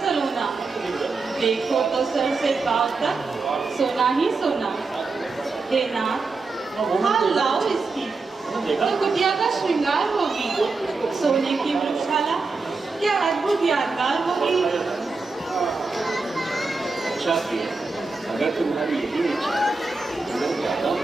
सलोना देखो तो सर से पाव तक सोना ही सोना। हे नाथ हाल लाओ इसकी। तो कुटिया का श्रृंगार होगी। सोने की वृक्षाला क्या अद्भुत यादगार होगी। अच्छा अगर तुम्हारी यही इच्छा है तो मैं जाता हूँ।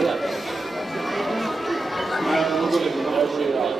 हूँ मैं राम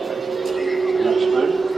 लक्ष्मण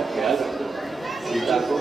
का ख्याल रखना सीता को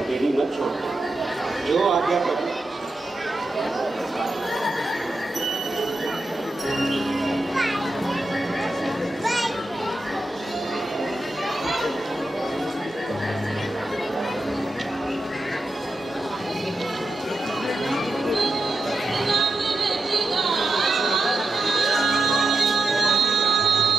अकेली मत छोड़ना जो आज्ञा करो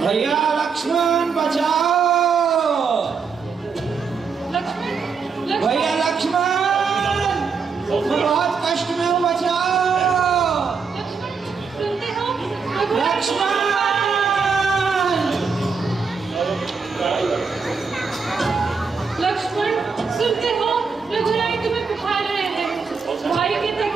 भैया लक्ष्मण बचाओ भैया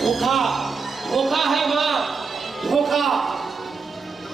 धोखा धोखा है माँ धोखा।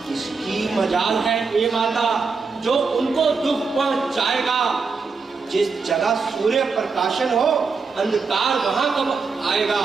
किसकी मजाल है ये माता, जो उनको दुख पहुंचाएगा। जिस जगह सूर्य प्रकाशन हो, अंधकार वहाँ कब आएगा?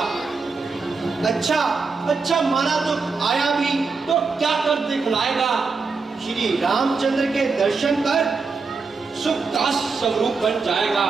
अच्छा अच्छा माना तो आया भी तो क्या कर दिखलाएगा? श्री रामचंद्र के दर्शन कर सुख का स्वरूप बन जाएगा।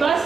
बस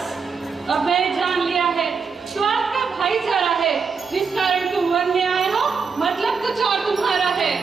अब मैं जान लिया है तो आपका भाई भाईचारा है। जिस कारण तुम वन में आए हो मतलब कुछ और तुम्हारा है।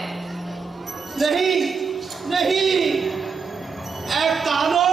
नहीं नहीं ऐ कानो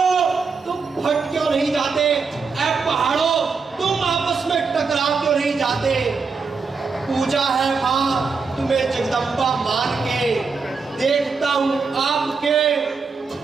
तुम भट क्यों नहीं जाते ऐ पहाड़ों तुम आपस में टकरा क्यों नहीं जाते? पूजा है माँ, तुम्हें जगदम्बा मान के, देखता हूँ आपके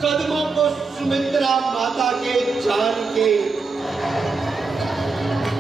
कदमों को सुमित्रा माता के जान के।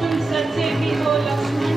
तुम सच्चे भी हो लक्ष्मण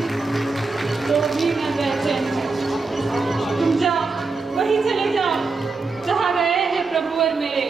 तो भी बेचैन तुम वहीं चले जाओ, जहाँ गए हैं प्रभु और मेरे।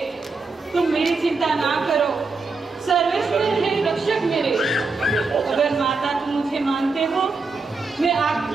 तुम मेरी चिंता ना करो, सर्वेश्वर है रक्षक मेरे। अगर माता तुम मुझे मानते हो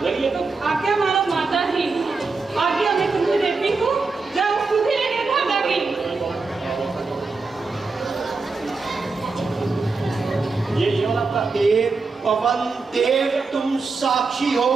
मैं तो आज्ञा मानो माता ही। आज्ञा मैं देती हूँ जाओ ही की हे पवन, देव तुम साक्षी हो।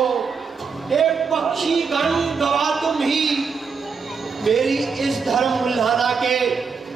एक पक्षी गण गवा तुम ही। मेरी इस धर्म उल्लाना के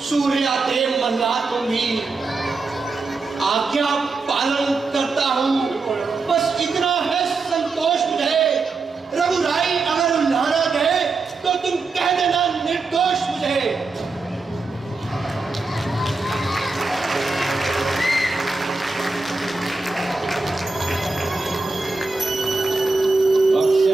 सूर्या देव मल्ला तुम ही। आपके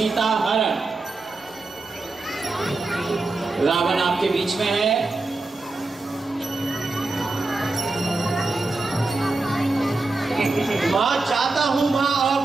सीता हरण रावण आपके बीच में है। माँ चाहता हूँ माँ, अब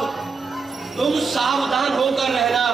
तुम सावधान होकर रहना।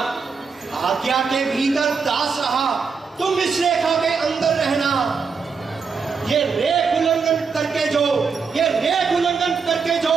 आज्ञा के भीतर दास रहा, तुम इस रेखा के अंदर रहना। ये रेख उल्लंघन करके जो, ये रेख उल्लंघन करके जो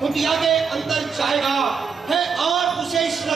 कुटिया के अंदर जाएगा, है और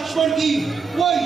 उसे इस लक्ष्मण की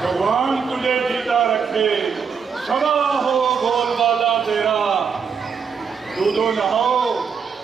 भगवान तुझे जीता रखे। सदा हो बोल वाला तेरा। तू तो नहाओ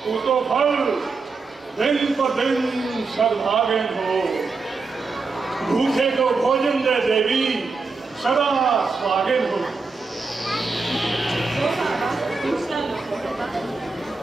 तू तो फल। दिन पर दिन सद्भागन हो। भूखे को भोजन दे देवी, सदा स्वागत हो।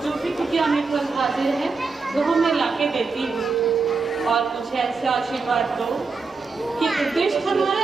जो भी कुटिया में फल हाजिर है, वो मैं लाके देती हूँ। और मुझे ऐसे आशीर्वाद दो कि उद्देश्य हमारा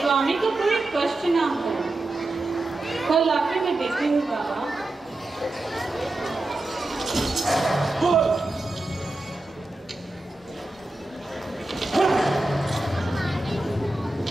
स्वामी को कोई कष्ट ना फल लाके मैं हूँ बाबा।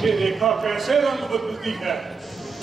ये रेखा कैसे रंग बदलती है?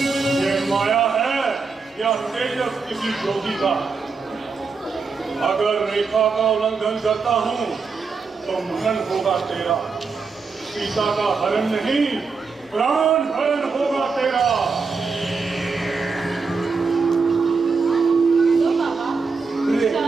ये माया है या तेजस किसी जोगी का? अगर रेखा का उल्लंघन करता हूँ तो मरण होगा तेरा। सीता का हरण नहीं प्राण हरण होगा तेरा।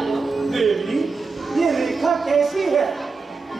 लो देवी ये रेखा कैसी है?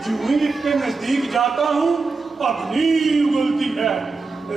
जूं ही इसके नज़दीक जाता हूँ अग्नि उगलती है।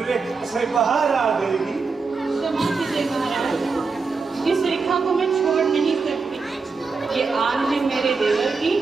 रेखा से बाहर आ कीजिए महाराज इस रेखा को मैं छोड़ नहीं सकती। ये आन है मेरे देवर की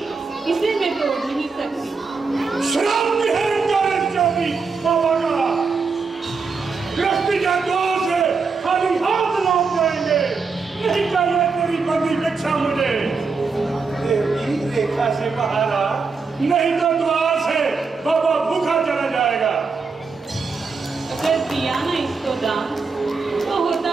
इसे मैं तोड़ नहीं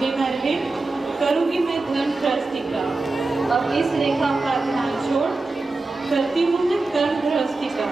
की आन करूँगी मैं धर्म गृहस्थी का। अब इस रेखा का ध्यान छोड़, करती हूँ मैं कर्म गृहस्थी का।